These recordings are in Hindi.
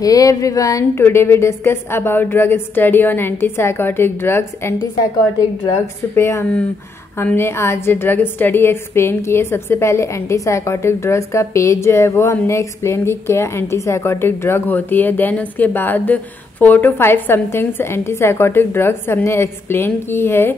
Hey everyone, today we discuss about drug study on antipsychotic drugs. Antipsychotic drugs पे हम हमने आज ड्रग स्टडी एक्सप्लेन की है। सबसे पहले एंटीसाइकोटिक ड्रग्स का पेज जो है वो हमने एक्सप्लेन की क्या एंटीसाइकोटिक ड्रग होती है। देन उसके बाद four two five somethings antipsychotic drugs हमने एक्सप्लेन की है।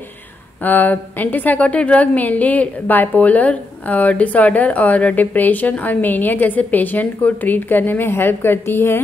Antipsychotic drug mainly bipolar disorder और डिप्रेशन और मेनिया जैसे पेशेंट को ट्रीट करने में हेल्प करती हैं।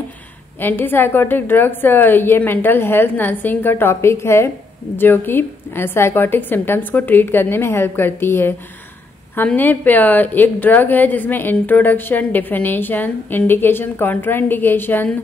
एंटीसाइकोटिक ड्रग्स ये मेंटल हेल्थ नर्सिंग का टॉपिक है जो कि साइकोटिक सिम्टम्स को ट्रीट करने में हेल्प करती है। हमने एक ड्रग है जिसमें introduction definition indication contraindication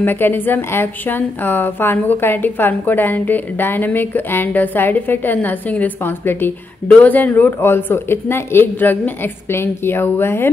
mechanism action uh, pharmacokinetic pharmacodynamic and uh, side effect and nursing responsibility dose and route also इतना एक ड्रग में एक्सप्लेन किया हुआ है।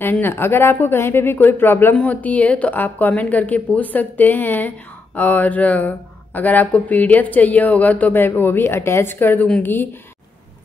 एंड अगर आपको कहीं पे भी कोई प्रॉब्लम होती है तो आप कमेंट करके पूछ सकते हैं। और अगर आपको पीडीएफ चाहिए होगा तो मैं वो भी अटैच कर दूँगी।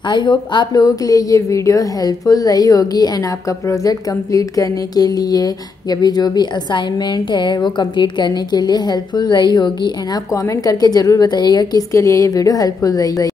आई होप आप लोगों के लिए ये वीडियो हेल्पफुल रही होगी एंड आपका प्रोजेक्ट कंप्लीट करने के लिए, या भी जो भी असाइनमेंट है, वो कंप्लीट करने के लिए हेल्पफुल रही होगी। एंड आप कमेंट करके ज़रूर बताइएगा कि इसके लिए ये वीडियो हेल्पफुल रही